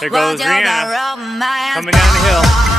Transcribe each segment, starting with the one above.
Here goes Reanna. Coming down the hill.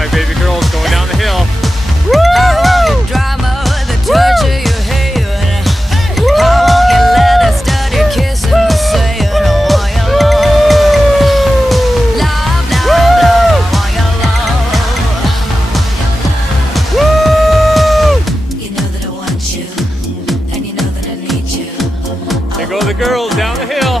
There go the girls down the hill.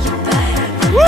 Woo!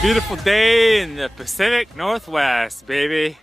beautiful day in the Pacific Northwest, baby.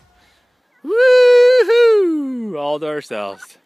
Woohoo! All to ourselves.